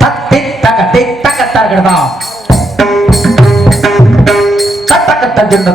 தகதிம் தகதிம் தகதிம்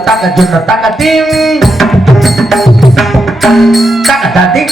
தகதிம் தகதிம் தகதிம்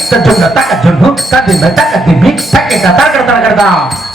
தகதிம் தகதிம்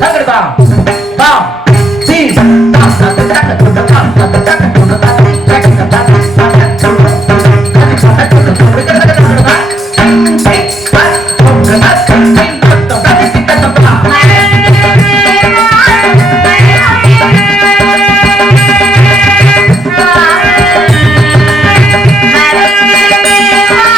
தங்கடா தா